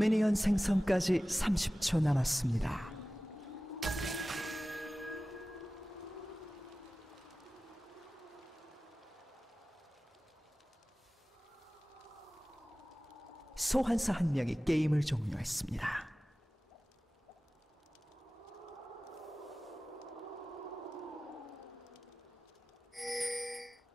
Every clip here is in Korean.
미니언 생성까지 30초 남았습니다. 소환사 한 명이 게임을 종료했습니다.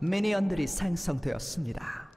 미니언들이 생성되었습니다.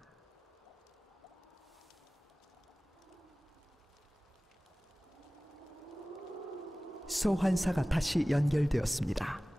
소환사가 다시 연결되었습니다.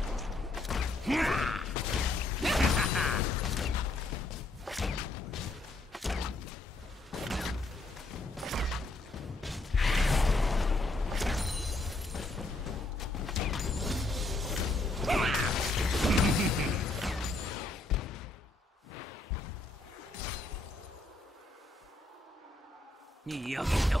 여기도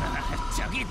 아, 저기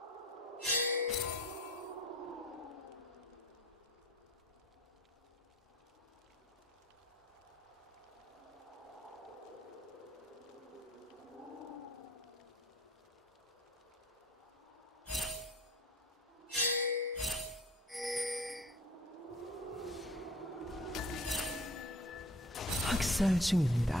수련 중입니다.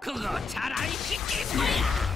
그거 잘안 시킬 거야!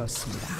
되었습니다.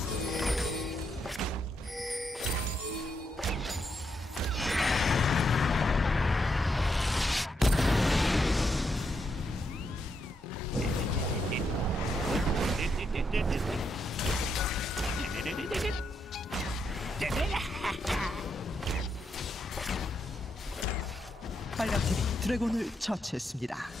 드래곤을 처치했습니다.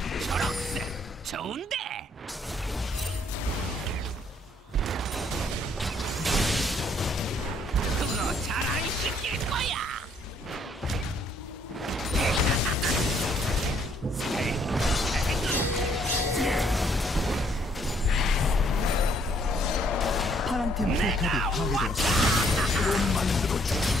되었습니다.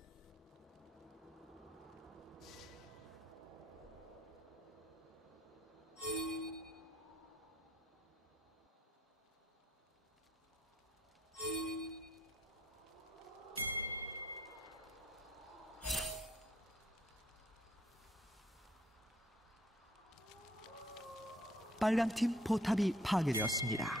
빨간팀 포탑이 파괴되었습니다.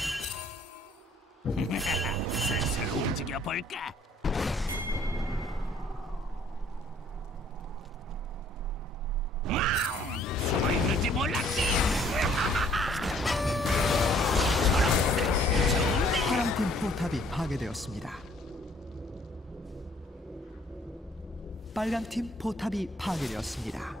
빨간팀 포탑이 파괴되었습니다.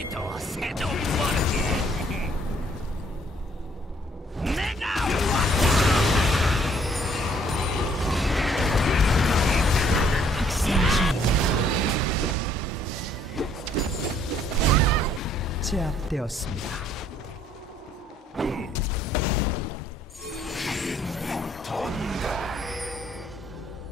쥐도 새도 모르게. 제압되었습니다.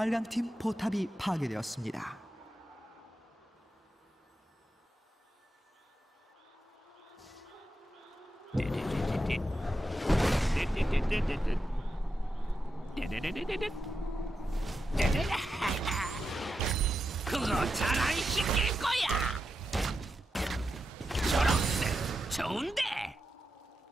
빨강팀 포탑이 파괴되었습니다.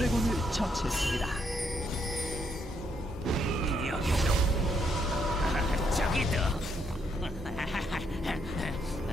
드래곤을 처치했습니다. 여기도 저기도.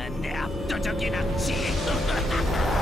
내 압도적인 악취.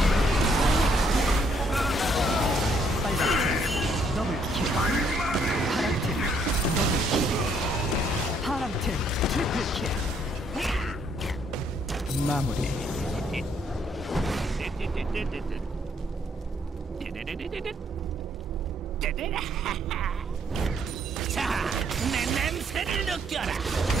るから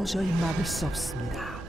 도저히 막을 수 없습니다.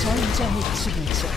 전장의 지배자.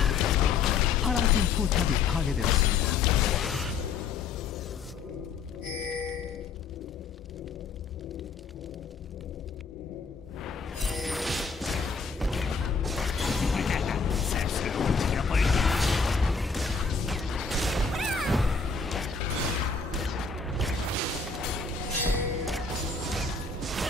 파란팀 포탑이 파괴되었습니다. Thank you.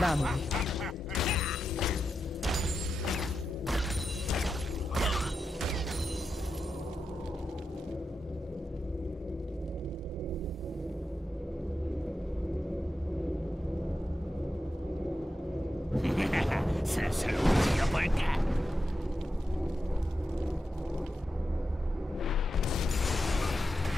Vamos.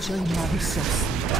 도저히 막을 수 없습니다.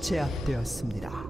제압되었습니다.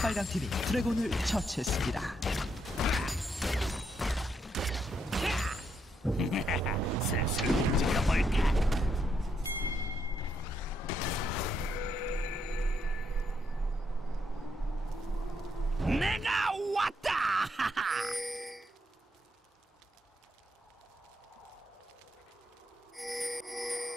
빨간 팀이 드래곤을 처치했습니다.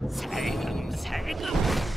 살금살금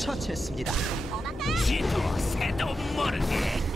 처치했습니다. 지도 새도 모르게.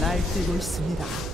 날 뜨고 있습니다.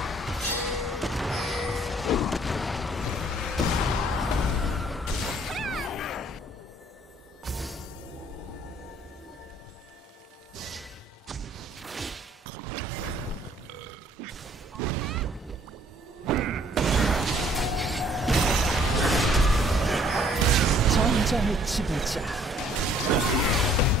ちゃ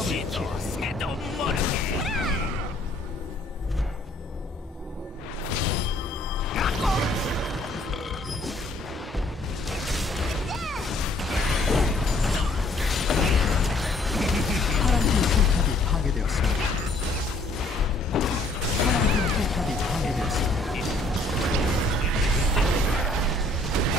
しと助けておも